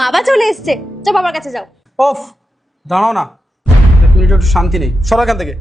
বাবা চলে এসছে। যাও বাবার কাছে যাও। অফ দাঁড়াও না। এক মিনিট একটু শান্তি নেই। সরো এখান থেকে।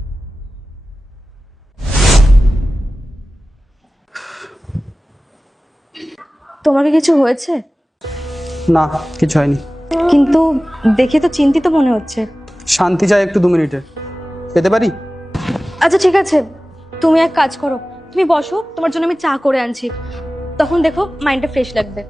তোমার কি কিছু হয়েছে? না কিছু হয়নি। কিন্তু দেখে তো চিন্তিত মনে হচ্ছে। শান্তি চাই একটু দু মিনিটে। পেতে পারি? আচ্ছা ঠিক আছে। তুমি এক কাজ করো। তুমি বসো তোমার জন্য আমি চা করে আনছি। তখন দেখো মাইন্ডটা ফ্রেশ লাগবে।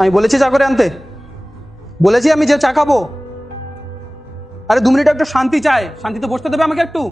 আমি বলেছি চা করে আনতে। বলেছি আমি যে চা খাব। আরে দু মিনিট একটু শান্তি চাই। শান্তিতে বসতে দেবে আমাকে একটু।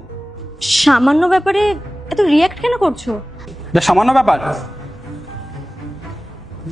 সামান্য ব্যাপারে এত রিয়াক্ট কেন করছ? এটা সামান্য ব্যাপার।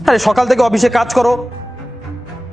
আরে সকাল থেকে অফিসে কাজ করো।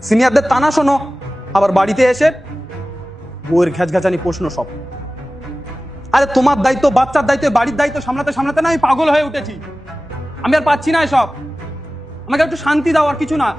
সিনিয়রদের তানা শোনো। আবার বাড়িতে এসে বউয়ের ঘ্যাচঘ্যাচানি প্রশ্ন সব। আরে তোমার দায়িত্ব বাচ্চার দায়িত্ব বাড়ির দায়িত্ব সামলাতে সামলাতে না আমি পাগল হয়ে উঠেছি। আমি আর পাচ্ছি না এসব। আমাকে একটু শান্তি দাও আর কিছু না।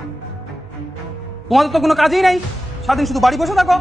তোমাদের তো কোনো কাজই নাই। সারাদিন শুধু বাড়ি বসে থাকো।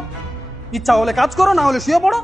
ইচ্ছা হলে কাজ করো, না হলে শুয়ে পড়ো।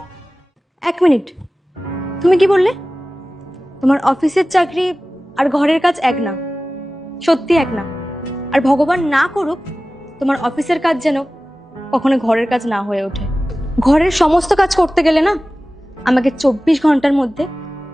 এক মিনিট। তুমি কি বললে? তোমার অফিসের চাকরি আর ঘরের কাজ এক না। সত্যি এক না। আর ভগবান না করুক, তোমার অফিসের কাজ যেন কখনো ঘরের কাজ না হয়ে ওঠে। ঘরের সমস্ত কাজ করতে গেলে না, আমাকে চব্বিশ ঘণ্টার মধ্যে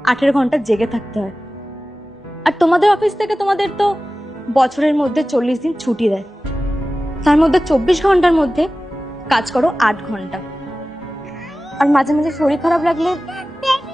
আঠেরো ঘণ্টা জেগে থাকতে হয়। আর তোমাদের অফিস থেকে তোমাদের তো বছরের মধ্যে চল্লিশ দিন ছুটি দেয়। তার মধ্যে চব্বিশ ঘণ্টার মধ্যে কাজ করো আট ঘণ্টা। আর মাঝে মাঝে শরীর খারাপ লাগলে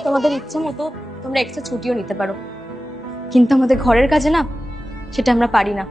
তোমাদের ইচ্ছে মতো তোমরা এক্সট্রা ছুটিও নিতে পারো। কিন্তু আমাদের ঘরের কাজে না সেটা আমরা পারি না।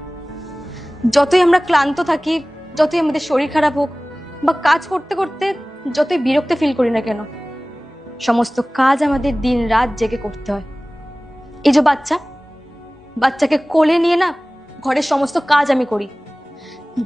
যতই আমরা ক্লান্ত থাকি, যতই আমাদের শরীর খারাপ হোক, বা কাজ করতে করতে যতই বিরক্ত ফিল করি না কেন, সমস্ত কাজ আমাদের দিন রাত জেগে করতে হয়। এই যে বাচ্চা, বাচ্চাকে কোলে নিয়ে না ঘরের সমস্ত কাজ আমি করি।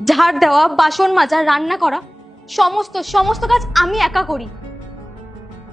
ঝাড় দেওয়া, বাসন মাজা, রান্না করা, সমস্ত সমস্ত কাজ আমি একা করি।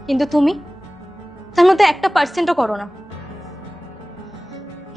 কিন্তু তুমি? তার মধ্যে একটা পার্সেন্টও করো না।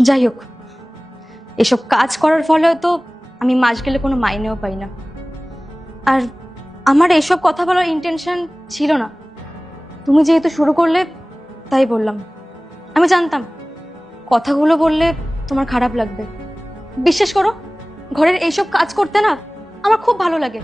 যাই হোক, এসব কাজ করার ফলে তো আমি মাস গেলে কোনো মাইনেও পাই না। আর আমার এসব কথা বলার ইন্টেনশন ছিল না। তুমি যেহেতু শুরু করলে, তাই বললাম। আমি জানতাম, কথাগুলো বললে তোমার খারাপ লাগবে। বিশ্বাস করো, ঘরের এইসব কাজ করতে না আমার খুব ভালো লাগে।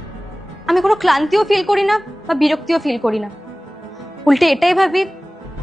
আমি কোনো ক্লান্তিও ফিল করি না বা বিরক্তিও ফিল করি না। উল্টে এটাই ভাবি,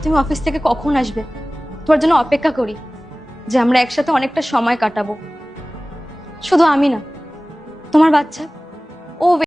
তুমি অফিস থেকে কখন আসবে? তোমার জন্য অপেক্ষা করি যে আমরা একসাথে অনেকটা সময় কাটাবো। শুধু আমি না, তোমার বাচ্চা ও